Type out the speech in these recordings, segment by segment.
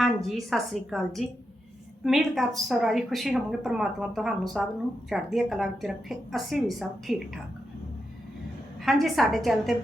ਹਾਂਜੀ, ਸਤਿ ਸ੍ਰੀ ਅਕਾਲ ਜੀ। ਉਮੀਦ ਕਰ ਸਰਾਰੀ ਖੁਸ਼ੀ ਹੋਵਾਂਗੇ, ਪ੍ਰਮਾਤਮਾ ਤੁਹਾਨੂੰ ਸਭ ਨੂੰ ਚੜ੍ਹਦੀ ਕਲਾ ਵਿੱਚ ਰੱਖੇ, ਅਸੀਂ ਵੀ ਸਭ ਠੀਕ ਠਾਕ ਹਾਂਜੀ, ਸਾਡੇ ਚੈਨਲ ਤੇ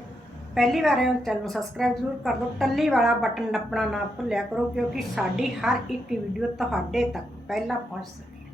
ਪਹਿਲੀ ਵਾਰ ਆਏ ਹੋ, ਚੈਨਲ ਨੂੰ ਸਬਸਕ੍ਰਾਈਬ ਜ਼ਰੂਰ ਕਰ ਦਿਓ। ਟੱਲੀ ਵਾਲਾ ਬਟਨ ਨੱਪਣਾ ਨਾ ਭੁੱਲਿਆ ਕਰੋ, ਕਿਉਂਕਿ ਸਾਡੀ ਹਰ ਇੱਕ ਵੀਡੀਓ ਤੁਹਾਡੇ ਤੱਕ ਪਹਿਲਾਂ ਪਹੁੰਚ ਸਕੇ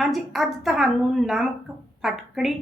ਹਾਂਜੀ, ਅੱਜ ਤੁਹਾਨੂੰ ਨਮਕ, ਫਟਕੜੀ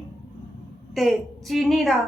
ਤੇ ਚੀਨੀ ਦਾ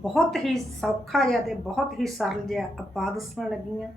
ਬਹੁਤ ਹੀ ਸੌਖਾ ਜਿਹਾ ਤੇ ਬਹੁਤ ਹੀ ਸਰਲ ਜਿਹਾ ਉਪਾਅ ਦੱਸਣ ਲੱਗੀ ਹਾਂ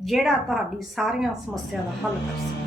ਜਿਹੜਾ ਤੁਹਾਡੀ ਸਾਰੀਆਂ ਸਮੱਸਿਆ ਦਾ ਹੱਲ ਕਰ ਸਕਦਾ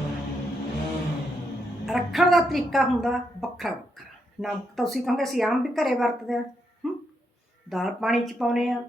ਰੱਖਣ ਦਾ ਤਰੀਕਾ ਹੁੰਦਾ ਵੱਖਰਾ ਵੱਖਰਾ। ਨਮਕ ਤਾਂ ਤੁਸੀਂ ਕਹੋਗੇ, ਅਸੀਂ ਆਮ ਵੀ ਘਰੇ ਵਰਤਦੇ ਆ ਦਾਲ ਪਾਣੀ ਚ ਪਾਉਨੇ ਆ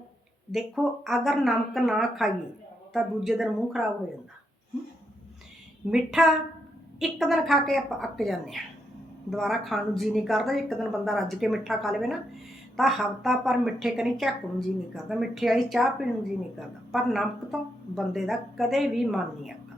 ਦੇਖੋ, ਅਗਰ ਨਮਕ ਨਾ ਖਾਈਏ ਤਾਂ ਦੂਜੇ ਦਿਨ ਮੂੰਹ ਖਰਾਬ ਹੋ ਜਾਂਦਾ ਮਿੱਠਾ ਇੱਕ ਦਿਨ ਖਾ ਕੇ ਆਪਾਂ ਅੱਕ ਜਾਂਦੇ ਆ ਦੁਬਾਰਾ ਖਾਣ ਨੂੰ ਜੀ ਨਹੀਂ ਕਰਦਾ, ਇੱਕ ਦਿਨ ਬੰਦਾ ਰੱਜ ਕੇ ਮਿੱਠਾ ਖਾ ਲਵੇ ਨਾ। ਤਾਂ ਹਫਤਾ ਪਰ ਮਿੱਠੇ ਕਨੀ ਝੱਕ ਨੂੰ ਜੀ ਨਹੀਂ ਕਰਦਾ, ਮਿੱਠੇ ਵਾਲੀ ਚਾਹ ਪੀਣ ਨੂੰ ਜੀ ਨਹੀਂ ਕਰਦਾ। ਪਰ ਨਮਕ ਤੋਂ ਬੰਦੇ ਦਾ ਕਦੇ ਵੀ ਮਨ ਨਹੀਂ ਅੱਕਦਾ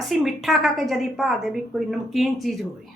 ਅਸੀਂ ਮਿੱਠਾ ਖਾ ਕੇ ਜਦੀ ਭਾਲਦੇ ਵੀ ਕੋਈ ਨਮਕੀਨ ਚੀਜ਼ ਹੋਵੇ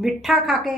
ਮਿੱਠਾ ਖਾ ਕੇ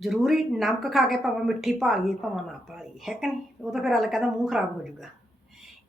ਜ਼ਰੂਰੀ ਨਮਕ ਖਾ ਕੇ ਭਾਵੇਂ ਮਿੱਠੀ ਭਾਲੀਏ, ਭਾਵੇਂ ਨਾ ਭਾਲੀਏ, ਹੈ ਕਿ ਨਹੀਂ? ਉਹ ਤਾਂ ਫਿਰ ਅਲ ਕਹਿੰਦਾ ਮੂੰਹ ਖਰਾਬ ਹੋ ਜਾਊਗਾ।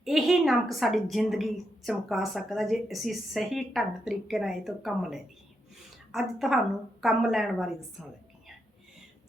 ਇਹੀ ਨਮਕ ਸਾਡੀ ਜ਼ਿੰਦਗੀ ਚਮਕਾ ਸਕਦਾ ਜੇ ਅਸੀਂ ਸਹੀ ਢੰਗ ਤਰੀਕੇ ਨਾਲ ਇਹ ਤੋਂ ਕੰਮ ਲੈ ਲਈਏ। ਅੱਜ ਤੁਹਾਨੂੰ ਕੰਮ ਲੈਣ ਬਾਰੇ ਦੱਸਣ ਲੱਗੀ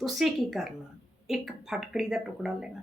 ਤੁਸੀਂ ਕੀ ਕਰਨਾ? ਇੱਕ ਫਟਕੜੀ ਦਾ ਟੁਕੜਾ ਲੈਣਾ।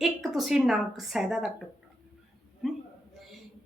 ਇੱਕ ਤੁਸੀਂ ਨਮਕ ਸੈਦਾ ਦਾ ਟੁਕੜਾ ਹਮ?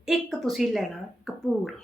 ਇੱਕ ਤੁਸੀਂ ਲੈਣਾ ਕਪੂਰ,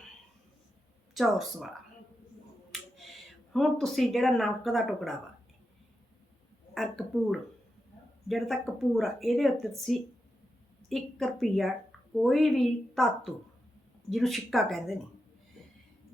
ਚੌਰਸ ਵਾਲਾ। ਹੁਣ ਤੁਸੀਂ ਜਿਹੜਾ ਨਮਕ ਦਾ ਟੁਕੜਾ ਵਾ ਆ ਕਪੂਰ, ਜਿਹੜਾ ਤਾਂ ਕਪੂਰ ਆ, ਇਹਦੇ ਉੱਤੇ ਤੁਸੀਂ 1 ਰੁਪਿਆ ਕੋਈ ਵੀ ਧਾਤੂ, ਜਿਹਨੂੰ ਛਿੱਕਾ ਕਹਿੰਦੇ ਨੇ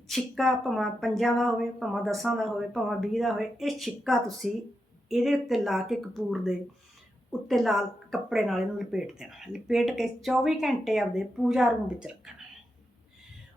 ਛਿੱਕਾ ਭਾਵੇਂ ਪੰਜਾਂ ਦਾ ਹੋਵੇ, ਭਾਵੇਂ ਦਸਾਂ ਦਾ ਹੋਵੇ, ਭਾਵੇਂ 20 ਦਾ ਹੋਵੇ, ਇਹ ਛਿੱਕਾ ਤੁਸੀਂ ਇਹਦੇ ਉੱਤੇ ਲਾ ਕੇ ਕਪੂਰ ਦੇ ਉੱਤੇ ਲਾਲ ਕੱਪੜੇ ਨਾਲ ਇਹਨੂੰ ਲਪੇਟ ਦੇਣਾ। ਲਪੇਟ ਕੇ 24 ਘੰਟੇ ਆਪਦੇ ਪੂਜਾ ਰੂਮ ਵਿੱਚ ਰੱਖਣਾ।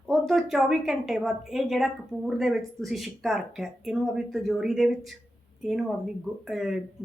ਉਦੋਂ 24 ਘੰਟੇ ਬਾਅਦ ਇਹ ਜਿਹੜਾ ਕਪੂਰ ਦੇ ਵਿੱਚ ਤੁਸੀਂ ਛਿੱਕਾ ਰੱਖਿਆ, ਇਹਨੂੰ ਆਪਣੀ ਤਜੋਰੀ ਦੇ ਵਿੱਚ, ਇਹਨੂੰ ਆਪਣੀ ਗੁ-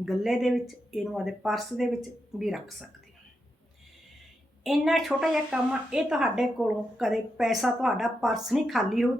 ਗੱਲੇ ਦੇ ਵਿੱਚ, ਇਹਨੂੰ ਆਪਦੇ ਪਰਸ ਦੇ ਵਿੱਚ ਵੀ ਰੱਖ ਸਕਦੇ ਹੋ। ਇੰਨਾ ਛੋਟਾ ਜਿਹਾ ਕੰਮ ਆ, ਇਹ ਤੁਹਾਡੇ ਕੋਲੋਂ ਕਦੇ ਪੈਸਾ ਤੁਹਾਡਾ ਪਰਸ ਨਹੀਂ ਖਾਲੀ ਹੋ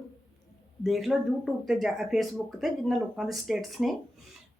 ਦੇਖ ਲਓ YouTube ਤੇ ਜਾਂ Facebook ਤੇ ਜਿੰਨਾ ਲੋਕਾਂ ਦੇ ਸਟੇਟਸ ਨੇ,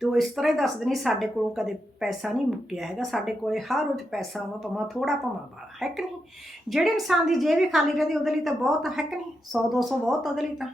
ਤੇ ਉਹ ਇਸ ਤਰ੍ਹਾਂ ਹੀ ਦੱਸਦੇ ਨੇ ਸਾਡੇ ਕੋਲੋਂ ਕਦੇ ਪੈਸਾ ਨਹੀਂ ਮੁੱਕਿਆ ਹੈਗਾ, ਸਾਡੇ ਕੋਲੇ ਹਰ ਰੋਜ਼ ਪੈਸਾ ਆਵਾ ਭਾਵੇਂ ਥੋੜਾ ਭਾਵੇਂ ਵਾਲਾ, ਹੈ ਕਿ ਨਹੀਂ? ਜਿਹੜੇ ਇਨਸਾਨ ਦੀ ਜੇਬ ਹੀ ਖਾਲੀ ਰਹਦੀ, ਉਹਦੇ ਲਈ ਤਾਂ ਬਹੁਤ, ਹੈ ਕਿ ਨਹੀਂ? 100 200 ਬਹੁਤ ਉਹਦੇ ਲਈ ਤਾਂ।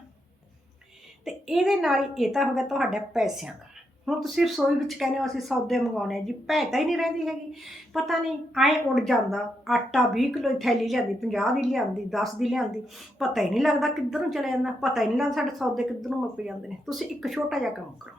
ਤੇ ਇਹਦੇ ਨਾਲ ਇਹ ਤਾਂ ਹੋ ਗਿਆ ਤੁਹਾਡੇ ਪੈਸਿਆਂ ਦਾ। ਹੁਣ ਤੁਸੀਂ ਰਸੋਈ ਵਿੱਚ ਕਹਿੰਦੇ ਹੋ ਅਸੀਂ ਸੌਦੇ ਮੰਗਾਉਣੇ ਆ ਜੀ ਭੈਤਾ ਹੀ ਨਹੀਂ ਰਹਿੰਦੀ ਹੈਗੀ। ਪਤਾ ਨਹੀਂ, ਐ ਉੱਡ ਜਾਂਦਾ, ਆਟਾ 20 ਕਿਲੋ ਦੀ ਥੈਲੀ ਲਿਆਂਦੀ 50 ਦੀ ਲਿਆਂਦੀ 10 ਦੀ ਲਿਆਂਦੀ, ਪਤਾ ਹੀ ਨਹੀਂ ਲੱਗਦਾ ਕਿੱਧਰ ਨੂੰ ਚਲੇ ਜਾਂਦਾ, ਪਤਾ ਹੀ ਨਹੀਂ ਲੱਗਦਾ ਸਾਡੇ ਸੌਦੇ ਕਿੱਧਰ ਨੂੰ ਮੁੱਕ ਜਾਂਦੇ ਨੇ। ਤੁਸੀਂ ਇੱਕ ਛੋਟਾ ਜਿਹਾ ਕੰਮ ਕਰੋ।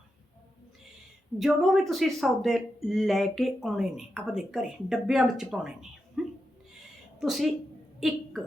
ਜਦੋਂ ਵੀ ਤੁਸੀਂ ਸੌਦੇ ਲੈ ਕੇ ਆਉਣੇ ਨੇ ਆਪਣੇ ਘਰੇ ਡੱਬਿਆਂ ਵਿੱਚ ਪਾਉਣੇ ਨੇ ਤੁਸੀਂ ਇੱਕ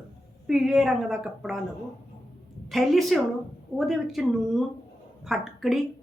ਪੀਲੇ ਰੰਗ ਦਾ ਕੱਪੜਾ ਲਵੋ, ਥੈਲੀ ਸਿਉਣੋ, ਉਹਦੇ ਵਿੱਚ ਨੂਨ ਫਟਕੜੀ,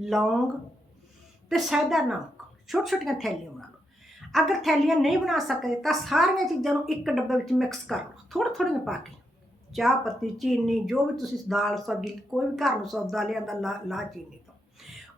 ਲੌਂਗ ਤੇ ਸਹਿਦਾ ਨਾ ਛੋਟ ਛੋਟੀਆਂ ਥੈਲੀਆਂ ਬਣਾ ਲਓ। ਅਗਰ ਥੈਲੀਆਂ ਨਹੀਂ ਬਣਾ ਸਕਦੇ ਤਾਂ ਸਾਰੀਆਂ ਚੀਜ਼ਾਂ ਨੂੰ ਇੱਕ ਡੱਬੇ ਵਿੱਚ ਮਿਕਸ ਕਰ ਲਓ ਥੋੜ੍ਹਾ ਥੋੜ੍ਹੀਆਂ ਪਾ ਕੇ। ਚਾਹ ਪੱਤੀ, ਚੀਨੀ, ਜੋ ਵੀ ਤੁਸੀਂ ਦਾਲ ਸਬਜ਼ੀ, ਕੋਈ ਵੀ ਘਰ ਨੂੰ ਸੌਦਾ ਲਿਆਂਦਾ, ਲਾ ਲਾ ਚੀਨੀ ਤੋਂ,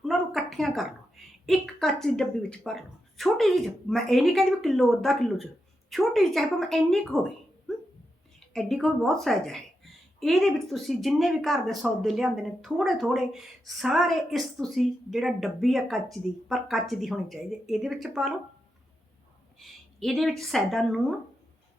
ਉਹਨਾਂ ਨੂੰ ਇਕੱਠੀਆਂ ਕਰ ਲਓ। ਇੱਕ ਕੱਚੀ ਡੱਬੀ ਵਿੱਚ ਭਰ ਲਓ। ਛੋਟੀ ਜਿਹੀ ਮੈਂ ਇਹ ਨਹੀਂ ਕਹਿੰਦੀ ਵੀ ਕਿਲੋ, ਅੱਧਾ ਕਿਲੋ ਚ, ਛੋਟੀ ਜਿਹੀ, ਚਾਹੇ ਭਾਵੇਂ ਇੰਨੀ ਕੁ ਹੋਵੇ ਐਡੀ ਕੁ ਬਹੁਤ ਸਾਈਜ਼ ਹੈ ਇਹਦੇ ਵਿੱਚ ਤੁਸੀਂ ਜਿੰਨੇ ਵੀ ਘਰ ਦੇ ਸੌਦੇ ਲਿਆਂਦੇ ਨੇ ਥੋੜੇ ਥੋੜੇ ਸਾਰੇ ਇਸ ਤੁਸੀਂ ਜਿਹੜਾ ਡੱਬੀ ਆ ਕੱਚ ਦੀ, ਪਰ ਕੱਚ ਦੀ ਹੋਣੀ ਚਾਹੀਦੀ। ਇਹਦੇ ਵਿੱਚ ਪਾ ਲਓ। ਇਹਦੇ ਵਿੱਚ ਸੈਦਾ ਨੂਣ,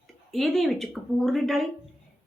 ਤੇ ਇਹਦੇ ਵਿੱਚ ਕਪੂਰ ਦੀ ਡਲੀ,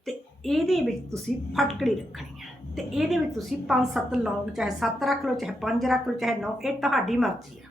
ਤੇ ਇਹਦੇ ਵਿੱਚ ਤੁਸੀਂ ਫਟਕੜੀ ਰੱਖਣੀ ਹੈ ਤੇ ਇਹਦੇ ਵਿੱਚ ਤੁਸੀਂ 5-7 ਲੌਂਗ, ਚਾਹੇ 7 ਰੱਖ ਲਓ, ਚਾਹੇ 5 ਰੱਖ ਲਓ, ਚਾਹੇ 9 ਇਹ ਤੁਹਾਡੀ ਮਰਜ਼ੀ ਆ।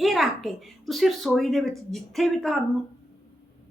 ਇਹ ਰੱਖ ਕੇ ਤੁਸੀਂ ਰਸੋਈ ਦੇ ਵਿੱਚ ਜਿੱਥੇ ਵੀ ਤੁਹਾਨੂੰ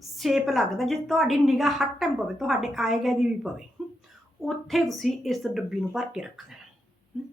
ਸ਼ੇਪ ਲੱਗਦਾ, ਜੇ ਤੁਹਾਡੀ ਨਿਗਾਹ ਹਰ ਟਾਈਮ ਪਵੇ, ਤੁਹਾਡੇ ਆਏ ਗਏ ਦੀ ਵੀ ਪਵੇ ਉੱਥੇ ਤੁਸੀਂ ਇਸ ਡੱਬੀ ਨੂੰ ਭਰ ਕੇ ਰੱਖ ਦੇਣਾ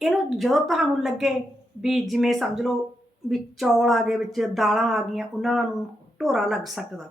ਇਹਨੂੰ ਜਦੋਂ ਤੁਹਾਨੂੰ ਲੱਗੇ ਵੀ ਜਿਵੇਂ ਸਮਝ ਲਓ ਵੀ ਚੌਲ ਆ ਗਏ ਵਿੱਚ, ਦਾਲਾਂ ਆ ਗਈਆਂ, ਉਹਨਾਂ ਨੂੰ ਢੋਰਾ ਲੱਗ ਸਕਦਾ,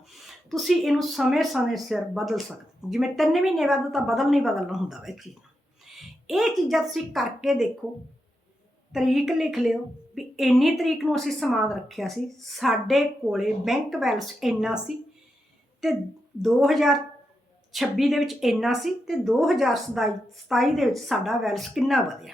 ਤੁਸੀਂ ਇਹਨੂੰ ਸਮੇਂ-ਸਮੇਂ ਸਿਰ ਬਦਲ ਸਕਦੇ ਜਿਵੇਂ ਤਿੰਨ ਮਹੀਨੇ ਬਾਅਦ ਤਾਂ ਬਦਲ ਨਹੀਂ ਬਦਲਣਾ ਹੁੰਦਾ ਵਾ ਇਹ ਚੀਜ਼ ਨੂੰ। ਇਹ ਚੀਜ਼ਾਂ ਤੁਸੀਂ ਕਰਕੇ ਦੇਖੋ, ਤਰੀਕ ਲਿਖ ਲਿਓ ਵੀ ਇੰਨੀ ਤਰੀਕ ਨੂੰ ਅਸੀਂ ਸਮਾਨ ਰੱਖਿਆ ਸੀ, ਸਾਡੇ ਕੋਲੇ ਬੈਂਕ ਬੈਲੈਂਸ ਇੰਨਾ ਸੀ ਤੇ 2026 ਦੇ ਵਿੱਚ ਇੰਨਾ ਸੀ ਤੇ 2027 27 ਦੇ ਵਿੱਚ ਸਾਡਾ ਬੈਲੈਂਸ ਕਿੰਨਾ ਵਧਿਆ।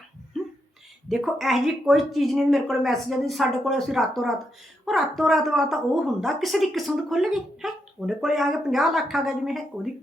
ਦੇਖੋ, ਇਹ ਜੀ ਕੋਈ ਚੀਜ਼ ਨਹੀਂ ਮੇਰੇ ਕੋਲ ਮੈਸੇਜ ਆਉਂਦੀ, ਸਾਡੇ ਕੋਲ ਅਸੀਂ ਰਾਤੋਂ ਰਾਤ, ਉਹ ਰਾਤੋਂ ਰਾਤ ਵਾਲਾ ਤਾਂ ਉਹ ਹੁੰਦਾ, ਕਿਸੇ ਦੀ ਕਿਸਮਤ ਖੁੱਲ ਗਈ, ਹੈ? ਉਹਦੇ ਕੋਲੇ ਆ ਗਿਆ 50 ਲੱਖ ਆ ਗਿਆ ਜਿਵੇਂ ਹੈ ਉਹਦੀ,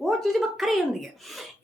ਉਹ ਚੀਜ਼ ਵੱਖਰੀ ਹੁੰਦੀ ਹੈ।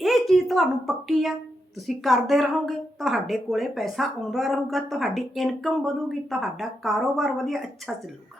ਇਹ ਚੀਜ਼ ਤੁਹਾਨੂੰ ਪੱਕੀ ਆ ਤੁਸੀਂ ਕਰਦੇ ਰਹੋਗੇ, ਤੁਹਾਡੇ ਕੋਲੇ ਪੈਸਾ ਆਉਂਦਾ ਰਹੂਗਾ, ਤੁਹਾਡੀ ਇਨਕਮ ਵਧੂਗੀ, ਤੁਹਾਡਾ ਕਾਰੋਬਾਰ ਵਧੀਆ, ਅੱਛਾ ਚੱਲੂਗਾ।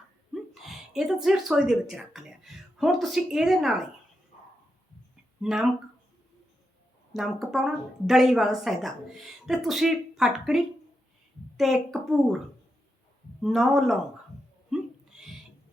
ਇਹ ਤਾਂ ਤੁਸੀਂ ਰਸੋਈ ਦੇ ਵਿੱਚ ਰੱਖ ਲਿਆ। ਹੁਣ ਤੁਸੀਂ ਇਹਦੇ ਨਾਲ ਹੀ ਨਮਕ ਨਮਕ ਪਾਉਣਾ ਡਲੀ ਵਾਲਾ ਸੈਦਾ। ਤੇ ਤੁਸੀਂ ਫਟਕੜੀ ਤੇ ਕਪੂਰ, ਨੌ ਲੌਂਗ।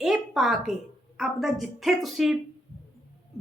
ਇਹ ਪਾ ਕੇ ਆਪਦਾ ਜਿੱਥੇ ਤੁਸੀਂ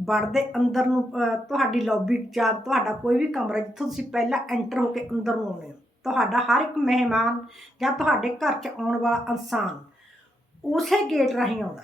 ਵੜਦੇ ਅੰਦਰ ਨੂੰ ਤੁਹਾਡੀ ਲੌਬੀ ਜਾਂ ਤੁਹਾਡਾ ਕੋਈ ਵੀ ਕਮਰਾ ਜਿੱਥੋਂ ਤੁਸੀਂ ਪਹਿਲਾਂ ਐਂਟਰ ਹੋ ਕੇ ਅੰਦਰ ਨੂੰ ਆਉਣੇ ਹੋ। ਤੁਹਾਡਾ ਹਰ ਇੱਕ ਮਹਿਮਾਨ ਜਾਂ ਤੁਹਾਡੇ ਘਰ 'ਚ ਆਉਣ ਵਾਲਾ ਇਨਸਾਨ ਉਸੇ ਗੇਟ ਰਾਹੀਂ ਆਉਂਦਾ।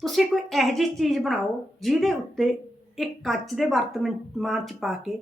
ਤੁਸੀਂ ਕੋਈ ਇਹੋ ਜਿਹੀ ਚੀਜ਼ ਬਣਾਓ ਜਿਹਦੇ ਉੱਤੇ ਇੱਕ ਕੱਚ ਦੇ ਵਰਤਮਾਨ 'ਚ ਪਾ ਕੇ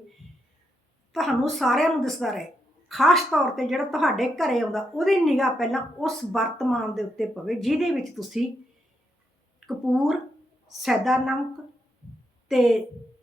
ਤੁਹਾਨੂੰ ਸਾਰਿਆਂ ਨੂੰ ਦਿਸਦਾ ਰਹੇ। ਖਾਸ ਤੌਰ ਤੇ ਜਿਹੜਾ ਤੁਹਾਡੇ ਘਰੇ ਆਉਂਦਾ, ਉਹਦੀ ਨਿਗਾਹ ਪਹਿਲਾਂ ਉਸ ਵਰਤਮਾਨ ਦੇ ਉੱਤੇ ਪਵੇ ਜਿਹਦੇ ਵਿੱਚ ਤੁਸੀਂ ਕਪੂਰ ਸੈਦਾ ਨਮਕ ਤੇ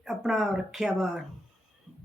ਆਪਣਾ ਰੱਖਿਆ ਵਾ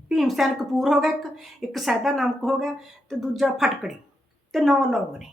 ਭੀਮਸੈਨ ਕਪੂਰ ਹੋ ਗਿਆ ਇੱਕ ਇੱਕ ਸੈਦਾ ਨਮਕ ਹੋ ਗਿਆ ਤੇ ਦੂਜਾ ਫਟਕੜੀ ਤੇ ਨੌ ਲੌਂਗ ਨੇ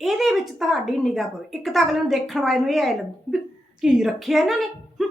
ਇਹਦੇ ਵਿੱਚ ਤੁਹਾਡੀ ਨਿਗਾਹ ਪਵੇ। ਇੱਕ ਤਾਂ ਅਗਲੇ ਨੂੰ ਦੇਖਣ ਵਾਲੇ ਨੂੰ ਇਹ ਐ ਲੱਗੂ ਵੀ ਕੀ ਰੱਖਿਆ ਇਹਨਾਂ ਨੇ ਹਮ,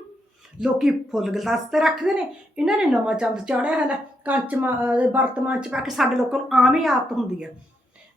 ਲੋਕੀ ਫੁੱਲ ਗਲਾਸਤੇ ਰੱਖਦੇ ਨੇ ਇਹਨਾਂ ਨੇ ਨਵਾਂ ਚੰਦ ਚਾੜਿਆ ਹੈ ਕੰਚ ਮਾ- ਵਰਤਮਾਨ ਚ ਪਾ ਕੇ ਸਾਡੇ ਲੋਕਾਂ ਨੂੰ ਆਮ ਹੀ ਆਦਤ ਹੁੰਦੀ ਆ।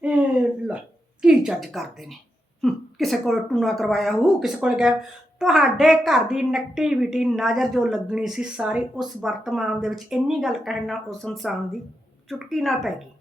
ਇਹ ਲੈ ਕੀ ਚੱਜ ਕਰਦੇ ਨੇ। ਹਮ, ਕਿਸੇ ਕੋਲ ਟੂਣਾ ਕਰਵਾਇਆ ਹੋ ਕਿਸੇ ਕੋਲ ਗਿਆ। ਤੁਹਾਡੇ ਘਰ ਦੀ ਨੈਗੇਟਿਵਿਟੀ ਨਜ਼ਰ ਜੋ ਲੱਗਣੀ ਸੀ ਸਾਰੀ ਉਸ ਵਰਤਮਾਨ ਦੇ ਵਿੱਚ ਇੰਨੀ ਗੱਲ ਕਹਿਣ ਨਾਲ ਉਸ ਇਨਸਾਨ ਦੀ ਚੁਟਕੀ ਨਾਲ ਪੈ ਗਈ।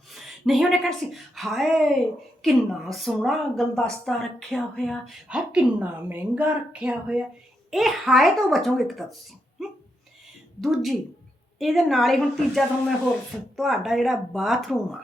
ਨਹੀਂ ਉਹਨੇ ਕਹਿਣਾ ਸੀ ਹਾਏ ਕਿੰਨਾ ਸੋਹਣਾ ਗਲਦਸਤਾ ਰੱਖਿਆ ਹੋਇਆ ਹੈ ਕਿੰਨਾ ਮਹਿੰਗਾ ਰੱਖਿਆ ਹੋਇਆ। ਇਹ ਹਾਏ ਤੋਂ ਬਚੋਗੇ ਇੱਕ ਤਾਂ ਤੁਸੀਂ ਹਮ। ਦੂਜੀ ਇਹਦੇ ਨਾਲ ਹੀ ਹੁਣ ਤੀਜਾ ਤੁਹਾਨੂੰ ਮੈਂ ਹੋਰ ਤੁਹਾਡਾ ਜਿਹੜਾ ਬਾਥਰੂਮ ਆ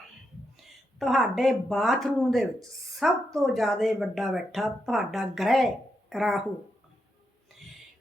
ਤੁਹਾਡੇ ਬਾਥਰੂਮ ਦੇ ਵਿੱਚ ਸਭ ਤੋਂ ਜ਼ਿਆਦਾ ਵੱਡਾ ਬੈਠਾ ਤੁਹਾਡਾ ਗ੍ਰਹਿ, ਰਾਹੂ।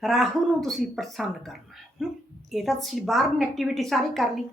ਰਾਹੂ ਨੂੰ ਤੁਸੀਂ ਪ੍ਰਸੰਨ ਕਰਨਾ ਇਹ ਤਾਂ ਤੁਸੀਂ ਬਾਹਰ ਦੀ ਐਕਟੀਵਿਟੀ ਸਾਰੀ ਕਰ ਲਈ।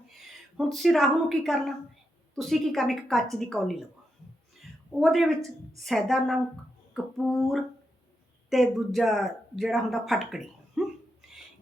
ਹੁਣ ਤੁਸੀਂ ਰਾਹੂ ਨੂੰ ਕੀ ਕਰਨਾ? ਤੁਸੀਂ ਕੀ ਕਰਨਾ? ਇੱਕ ਕੱਚ ਦੀ ਕੌਲੀ ਲਵੋ। ਉਹਦੇ ਵਿੱਚ ਸੈਦਾ ਨਮਕ, ਕਪੂਰ ਤੇ ਦੂਜਾ ਜਿਹੜਾ ਹੁੰਦਾ ਫਟਕੜੀ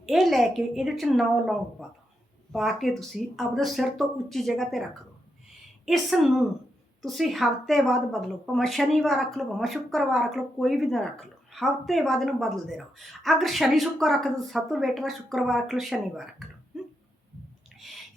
ਇਹ ਲੈ ਕੇ ਇਹਦੇ ਵਿੱਚ ਨੌ ਲੌਂਗ ਪਾ ਦਿਓ। ਪਾ ਕੇ ਤੁਸੀਂ ਆਪਦੇ ਸਿਰ ਤੋਂ ਉੱਚੀ ਜਗ੍ਹਾ ਤੇ ਰੱਖ ਲਓ ਇਸ ਨੂੰ ਤੁਸੀਂ ਹਫ਼ਤੇ ਬਾਅਦ ਬਦਲੋ, ਭਾਵੇਂ ਸ਼ਨੀਵਾਰ ਰੱਖ ਲਓ, ਭਾਵੇਂ ਸ਼ੁੱਕਰਵਾਰ ਰੱਖ ਲਓ, ਕੋਈ ਵੀ ਦਿਨ ਰੱਖ ਲਓ, ਹਫ਼ਤੇ ਬਾਅਦ ਇਹਨੂੰ ਬਦਲਦੇ ਰਹੋ। ਅਗਰ ਸ਼ਨੀ ਸ਼ੁੱਕਰ ਰੱਖ ਦੋ ਸਭ ਤੋਂ ਬੈਟਰ ਹੈ ਸ਼ੁੱਕਰਵਾਰ ਰੱਖ ਲਓ, ਸ਼ਨੀਵਾਰ ਰੱਖ ਲਓ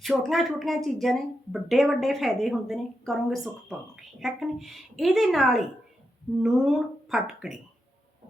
ਛੋਟੀਆਂ ਛੋਟੀਆਂ ਚੀਜ਼ਾਂ ਨੇ, ਵੱਡੇ ਵੱਡੇ ਫਾਇਦੇ ਹੁੰਦੇ ਨੇ, ਕਰੋਗੇ ਸੁੱਖ ਪਾਓਗੇ, ਹੈ ਕਿ ਨਹੀਂ? ਇਹਦੇ ਨਾਲ ਹੀ ਨੂਣ ਫਟਕੜੀ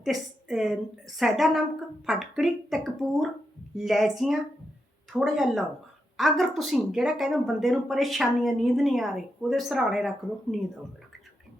ਤੇ ਸੈਦਾ ਨਮਕ, ਫਟਕੜੀ ਤੇ ਕਪੂਰ ਲੈਚੀਆਂ ਥੋੜਾ ਜਿਹਾ ਲੌਂਗ ਅਗਰ ਤੁਸੀਂ ਜਿਹੜਾ ਕਹਿੰਦੇ ਬੰਦੇ ਨੂੰ ਪਰੇਸ਼ਾਨੀਆਂ, ਨੀਂਦ ਨਹੀਂ ਆ ਰਹੀ, ਉਹਦੇ ਸਰਾਣੇ ਰੱਖ ਲਓ ਨੀਂਦ ਆਉਣ ਲੱਗ ਜੂਗੀ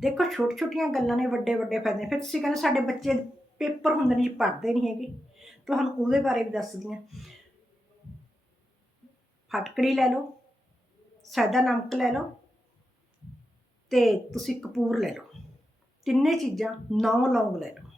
ਦੇਖੋ ਛੋਟੀ ਛੋਟੀਆਂ ਗੱਲਾਂ ਨੇ ਵੱਡੇ ਵੱਡੇ ਫਾਇਦੇ ਫਿਰ ਤੁਸੀਂ ਕਹਿੰਦੇ ਸਾਡੇ ਬੱਚੇ ਪੇਪਰ ਹੁੰਦੇ ਨੇ ਪੜ੍ਹਦੇ ਨਹੀਂ ਹੈਗੇ। ਤੁਹਾਨੂੰ ਉਹਦੇ ਬਾਰੇ ਵੀ ਦੱਸਦੀ ਹਾਂ। ਫਟਕੜੀ ਲੈ ਲਓ, ਸਾਦਾ ਨਮਕ ਲੈ ਲਓ ਤੇ ਤੁਸੀਂ ਕਪੂਰ ਲੈ ਲਓ। ਤਿੰਨੇ ਚੀਜ਼ਾਂ ਨੌ ਲੌਂਗ ਲੈ ਲਓ।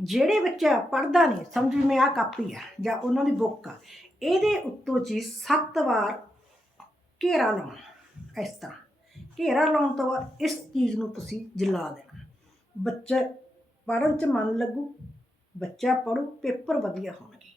ਜਿਹੜੇ ਬੱਚਾ ਪੜਦਾ ਨਹੀਂ, ਸਮਝ ਮੈਂ ਆ ਕਾਪੀ ਆ ਜਾਂ ਉਹਨਾਂ ਦੀ ਬੁੱਕ ਆ ਇਹਦੇ ਉੱਤੋਂ ਜੀ ਸੱਤ ਵਾਰ ਘੇਰਾ ਲਾਉਣਾ, ਇਸ ਤਰ੍ਹਾਂ। ਘੇਰਾ ਲਾਉਣ ਤੋਂ ਬਾਅਦ ਇਸ ਚੀਜ਼ ਨੂੰ ਤੁਸੀਂ ਜਲਾ ਦੇਣਾ। ਬੱਚਾ, ਪੜ੍ਹਨ 'ਚ ਮਨ ਲੱਗੂ, ਬੱਚਾ ਪੜੂ ਪੇਪਰ ਵਧੀਆ ਹੋਣਗੇ।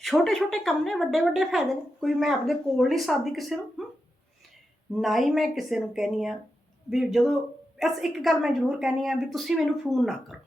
ਛੋਟੇ ਛੋਟੇ ਕੰਮ ਨੇ ਵੱਡੇ ਵੱਡੇ ਫਾਇਦੇ ਨੇ। ਕੋਈ ਮੈਂ ਆਪਣੇ ਕੋਲ ਨਹੀਂ ਸਾਦੀ ਕਿਸੇ ਨੂੰ ਨਾ ਹੀ ਮੈਂ ਕਿਸੇ ਨੂੰ ਕਹਿਨੀ ਆ ਵੀ ਜਦੋਂ, ਬਸ ਇੱਕ ਗੱਲ ਮੈਂ ਜ਼ਰੂਰ ਕਹਿਨੀ ਆ ਵੀ ਤੁਸੀਂ ਮੈਨੂੰ ਫੋਨ ਨਾ ਕਰੋ।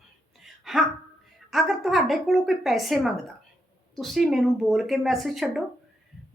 ਹਾਂ, ਅਗਰ ਤੁਹਾਡੇ ਕੋਲੋਂ ਕੋਈ ਪੈਸੇ ਮੰਗਦਾ ਤੁਸੀਂ ਮੈਨੂੰ ਬੋਲ ਕੇ ਮੈਸੇਜ ਛੱਡੋ।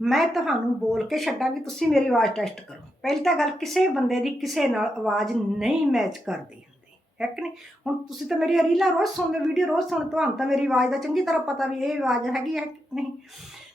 ਮੈਂ ਤੁਹਾਨੂੰ ਬੋਲ ਕੇ ਛੱਡਾਂਗੀ, ਤੁਸੀਂ ਮੇਰੀ ਆਵਾਜ਼ ਟੈਸਟ ਕਰੋ। ਪਹਿਲੀ ਤਾਂ ਗੱਲ, ਕਿਸੇ ਬੰਦੇ ਦੀ ਕਿਸੇ ਨਾਲ ਆਵਾਜ਼ ਨਹੀਂ ਮੈਚ ਕਰਦੀ ਹੁੰਦੀ, ਹੈ ਕਿ ਨਹੀਂ? ਹੁਣ ਤੁਸੀਂ ਤਾਂ ਮੇਰੀ ਰੀਲਾਂ ਰੋਜ਼ ਸੁਣਦੇ ਵੀਡੀਓ ਰੋਜ਼ ਸੁਣ ਤੁਹਾਨੂੰ ਤਾਂ ਮੇਰੀ ਆਵਾਜ਼ ਦਾ ਚੰਗੀ ਤਰ੍ਹਾਂ ਪਤਾ ਵੀ ਇਹ ਆਵਾਜ਼ ਹੈਗੀ ਹੈ ਕਿ ਨਹੀਂ।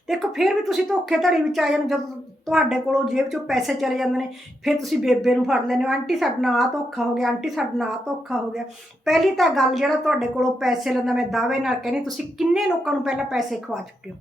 ਦੇਖੋ, ਫਿਰ ਵੀ ਤੁਸੀਂ ਧੋਖੇ ਧੜੀ ਵਿੱਚ ਆ ਜਾਂਦੇ ਜਦੋਂ ਤੁਹਾਡੇ ਕੋਲੋਂ ਜੇਬ ਚੋਂ ਪੈਸੇ ਚਲੇ ਜਾਂਦੇ ਨੇ, ਫਿਰ ਤੁਸੀਂ ਬੇਬੇ ਨੂੰ ਫੜ ਲੈਂਦੇ ਹੋ। ਆਂਟੀ, ਸਾਡੇ ਨਾਲ ਆਹ ਧੋਖਾ ਹੋ ਗਿਆ, ਆਂਟੀ, ਸਾਡੇ ਨਾਲ ਆਹ ਧੋਖਾ ਹੋ ਗਿਆ। ਪਹਿਲੀ ਤਾਂ ਗੱਲ ਜਿਹੜਾ ਤੁਹਾਡੇ ਕੋਲੋਂ ਪੈਸੇ ਲੈਂਦਾ, ਮੈਂ ਦਾਅਵੇ ਨਾਲ ਕਹਿੰਦੀ, ਤੁਸੀਂ ਕਿੰਨੇ ਲੋਕਾਂ ਨੂੰ ਪਹਿਲਾਂ ਪੈਸੇ ਖਵਾ ਚੁੱਕੇ ਹੋ?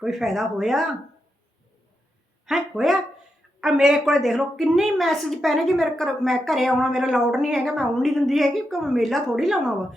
ਕੋਈ ਫਾਇਦਾ ਹੋਇਆ? ਹੈ, ਹੋਇਆ? ਆ ਮੇਰੇ ਕੋਲੇ ਦੇਖ ਲਓ, ਕਿੰਨੇ ਮੈਸੇਜ ਪੈਣੇ ਜੀ ਮੇਰੇ ਘਰ, ਮੈਂ ਘਰੇ ਆਉਣਾ, ਮੇਰਾ ਲਾਉਡ ਨਹੀਂ ਹੈਗਾ, ਮੈਂ ਆਉਣ ਨਹੀਂ ਦਿੰਦੀ ਹੈਗੀ ਕਿ ਮੇਲਾ ਥੋੜੀ ਲਾਉਣਾ ਵਾ।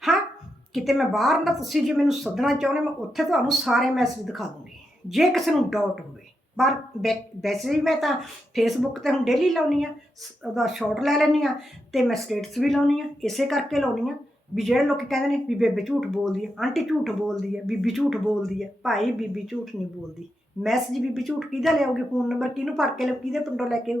ਹਾਂ ਕਿਤੇ ਮੈਂ ਬਾਹਰ ਨਾ ਤੁਸੀਂ ਜੇ ਮੈਨੂੰ ਸੱਦਣਾ ਚਾਹੁੰਦੇ ਮੈਂ ਉੱਥੇ ਤੁਹਾਨੂੰ ਸਾਰੇ ਮੈਸੇਜ ਦਿਖਾ ਦੂੰਗੀ। ਜੇ ਕਿਸੇ ਨੂੰ ਡਾਊਟ ਹੋਵੇ ਬਾਹਰ ਵੈ- ਵੈਸੇ ਵੀ ਮੈਂ ਤਾਂ ਫੇਸਬੁੱਕ ਤੇ ਹੁਣ ਡੇਲੀ ਲਾਉਣੀ ਆ ਸ- ਉਹਦਾ ਸ਼ਾਰਟ ਲੈ ਲੈਂਦੀ ਆ ਤੇ ਮੈਂ ਸਟੇਟਸ ਵੀ ਲਾਉਣੀ ਆ ਇਸੇ ਕਰਕੇ ਲਾਉਣੀ ਆ ਵੀ ਜਿਹੜੇ ਲੋਕ ਕਹਿੰਦੇ ਨੇ ਵੀ ਬੇਬੇ ਝੂਠ ਬੋਲਦੀ ਆ ਆਂਟੀ ਝੂਠ ਬੋਲਦੀ ਆ ਬੀਬੀ ਝੂਠ ਬੋਲਦੀ ਆ ਭਾਈ ਬੀਬੀ ਝੂਠ ਨਹੀਂ ਬੋਲਦੀ। ਮੈਸੇਜ ਬੀਬੀ ਝੂਠ ਕਿਹਦਾ ਲਿਆਓਗੇ ਫੋਨ ਨੰਬਰ ਕਿਹਨੂੰ ਫੜ ਕੇ ਲਿਆਓ ਕਿਹਦੇ ਪਿੰਡੋਂ ਲੈ ਕੇ ਆਓ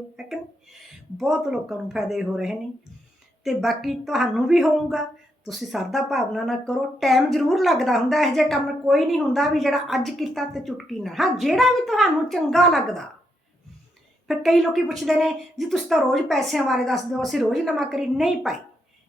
ਹੈ ਕਿ ਨਹੀਂ? ਬਹੁਤ ਲੋਕਾਂ ਨੂੰ ਫਾਇਦੇ ਹੋ ਰਹੇ ਨੇ। ਤੇ ਬਾਕੀ ਤੁਹਾਨੂੰ ਵੀ ਹੋਊਗਾ ਤੁਸੀਂ ਸਰਦਾ ਭਾਵਨਾ ਨਾ ਕਰੋ। ਟਾਈਮ ਜ਼ਰੂਰ ਲੱਗਦਾ ਹੁੰਦਾ, ਇਹੋ ਜਿਹਾ ਕੰਮ ਕੋਈ ਨਹੀਂ ਹੁੰਦਾ ਵੀ ਜਿਹੜਾ ਅੱਜ ਕੀਤਾ ਤੇ ਚੁਟਕੀ ਨਾਲ। ਹਾਂ, ਜਿਹੜਾ ਵੀ ਤੁਹਾਨੂੰ ਚੰਗਾ ਲੱਗਦਾ। ਫਿਰ ਕਈ ਲੋਕੀ ਪੁੱਛਦੇ ਨੇ, ਜੀ ਤੁਸੀਂ ਤਾਂ ਰੋਜ਼ ਪੈਸਿਆਂ ਬਾਰੇ ਦੱਸਦੇ ਹੋ ਅਸੀਂ ਰੋਜ਼ ਨਵਾਂ ਕਰੀ। ਨਹੀਂ ਪਾਈ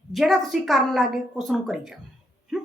ਜਿਹੜਾ ਤੁਸੀਂ ਕਰਨ ਲੱਗੇ ਉਸ ਨੂੰ ਕਰੀ ਜਾਓ।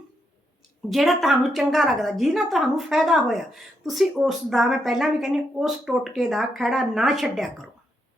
ਜਿਹੜਾ ਤੁਹਾਨੂੰ ਚੰਗਾ ਲੱਗਦਾ, ਜਿਹਦੇ ਤੁਹਾਨੂੰ ਫਾਇਦਾ ਹੋਇਆ, ਤੁਸੀਂ ਉਸ ਦਾ, ਮੈਂ ਪਹਿਲਾਂ ਵੀ ਕਹਿੰਦੀ ਉਸ ਟੋਟਕੇ ਦਾ ਖੜਾ ਨਾ ਛੱਡਿਆ ਕਰੋ।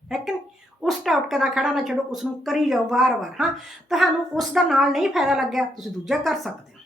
ਹੈ ਕਿ ਉਸ ਟਾਟਕੇ ਦਾ ਖੜਾ ਨਾ ਛੱਡੋ ਉਸ ਨੂੰ ਕਰੀ ਜਾਓ ਵਾਰ-ਵਾਰ, ਹਾਂ। ਤੁਹਾਨੂੰ ਉਸ ਦਾ ਨਾਲ ਨਹੀਂ ਫਾਇਦਾ ਲੱਗਿਆ, ਤੁਸੀਂ ਦੂਜਾ ਕਰ ਸਕਦੇ ਹੋ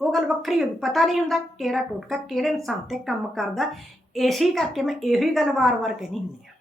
ਉਹ ਗੱਲ ਵੱਖਰੀ ਹੋ ਗਈ, ਪਤਾ ਨਹੀਂ ਹੁੰਦਾ ਕਿਹੜਾ ਟੋਟਕਾ ਕਿਹੜੇ ਇਨਸਾਨ ਤੇ ਕੰਮ ਕਰਦਾ। ਇਸੇ ਕਰਕੇ ਮੈਂ ਇਹੋ ਹੀ ਗੱਲ ਵਾਰ-ਵਾਰ ਕਹਿੰਦੀ ਹੁੰਦੀ ਹਾਂ।